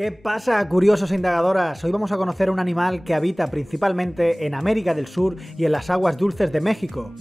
¿Qué pasa, curiosos e indagadoras? Hoy vamos a conocer un animal que habita principalmente en América del Sur y en las aguas dulces de México.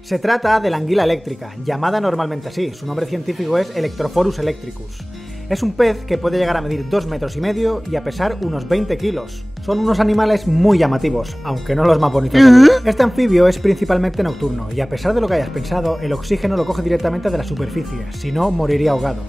Se trata de la anguila eléctrica, llamada normalmente así, su nombre científico es Electrophorus electricus. Es un pez que puede llegar a medir 2 metros y medio y a pesar unos 20 kilos. Son unos animales muy llamativos, aunque no los más bonitos. Este anfibio es principalmente nocturno y a pesar de lo que hayas pensado, el oxígeno lo coge directamente de la superficie, si no moriría ahogado.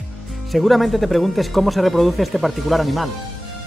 Seguramente te preguntes cómo se reproduce este particular animal.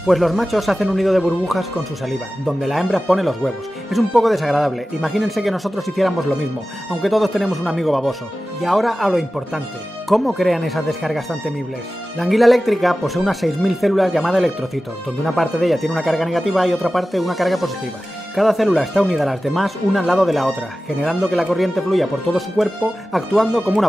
Pues los machos hacen un nido de burbujas con su saliva, donde la hembra pone los huevos. Es un poco desagradable, imagínense que nosotros hiciéramos lo mismo, aunque todos tenemos un amigo baboso. Y ahora a lo importante, ¿cómo crean esas descargas tan temibles? La anguila eléctrica posee unas 6.000 células llamadas electrocitos, donde una parte de ella tiene una carga negativa y otra parte una carga positiva. Cada célula está unida a las demás una al lado de la otra, generando que la corriente fluya por todo su cuerpo, actuando como una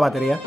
batería.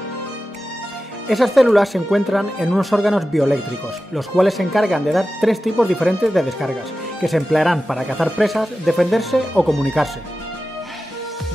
Esas células se encuentran en unos órganos bioeléctricos, los cuales se encargan de dar tres tipos diferentes de descargas, que se emplearán para cazar presas, defenderse o comunicarse.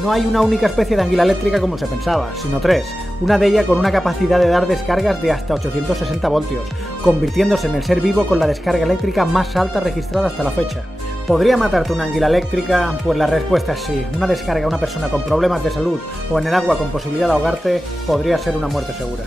No hay una única especie de anguila eléctrica como se pensaba, sino tres, una de ellas con una capacidad de dar descargas de hasta 860 voltios, convirtiéndose en el ser vivo con la descarga eléctrica más alta registrada hasta la fecha. ¿Podría matarte una anguila eléctrica? Pues la respuesta es sí. Una descarga a una persona con problemas de salud o en el agua con posibilidad de ahogarte podría ser una muerte segura.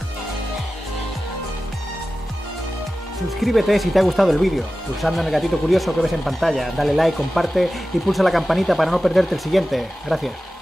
Suscríbete si te ha gustado el vídeo, pulsando en el gatito curioso que ves en pantalla, dale like, comparte y pulsa la campanita para no perderte el siguiente. Gracias.